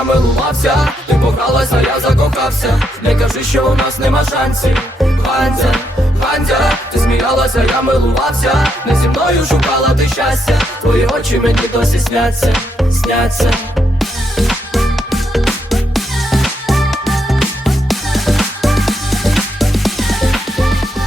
я милувався, ти погралася, я закохався. Не кажи, що у нас нема шансів. Ганця, Ганзя, ти сміялася, я милувався. Не зі мною шукала ти щастя. Твої очі мені досі сняться, сняться.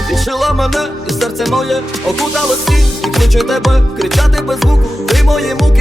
Відшила мене, і серце моє окутало стін, і кличе тебе кричати без звуку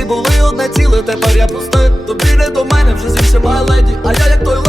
були одне ціле, тепер я пусте Тобі не до мене вже з іншими леді А я як той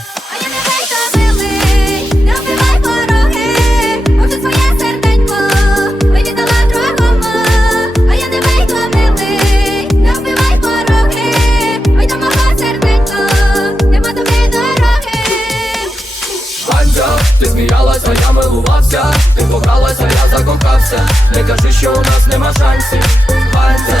Ти сміялася, я милувався. Ти погралася, я закохався. Не кажи, що у нас нема шансів. Гандя,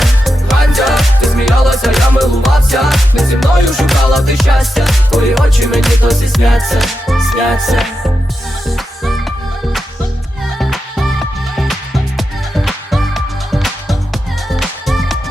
Гандя, ти сміялася, я милувався. Не зі мною шукала ти щастя. Твої очі мені досі сняться, сняться.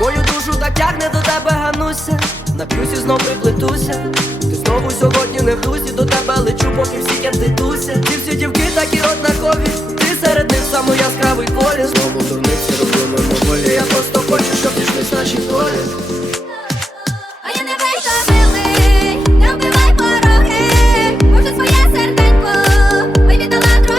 Мою душу так тягне до тебе гануся. Нап'юсь і знов приплетуся. Ти знову сьогодні не в дусі До тебе поки всі кенти туся Ті всі дівки такі однакові. Ти серед них самий яскравий колір Знову дурниці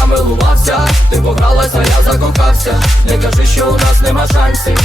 я милувався Ти погралася, я закохався. Не кажи, що у нас нема шансів.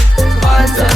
Гандя,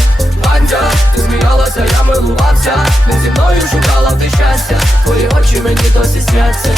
Гандя, ти сміялася, я милувався. Не зі мною шукала ти щастя. Твої очі мені досі сняться,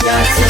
сняться